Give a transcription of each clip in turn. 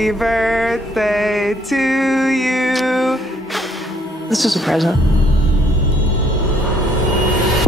Happy birthday to you. This is a present.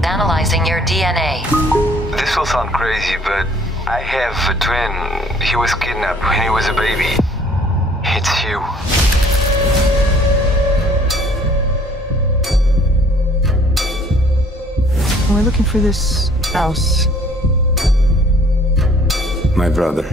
Analyzing your DNA. This will sound crazy, but I have a twin. He was kidnapped when he was a baby. It's you. We're looking for this house. My brother,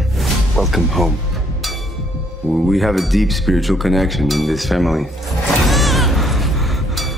welcome home. We have a deep spiritual connection in this family.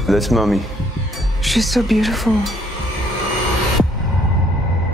That's mommy. She's so beautiful.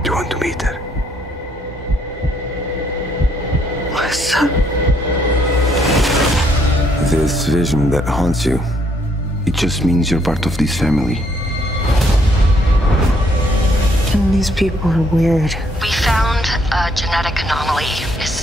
Do you want to meet her? My son. This vision that haunts you, it just means you're part of this family. And these people are weird. We found a genetic anomaly. It's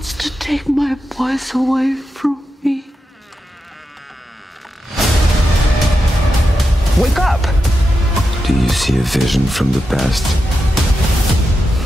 wants to take my voice away from me. Wake up! Do you see a vision from the past?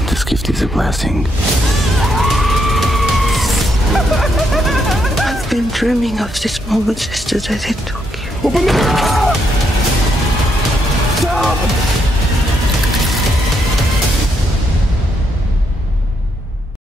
This gift is a blessing. I've been dreaming of this moment since the day they took you. Open the door! Stop!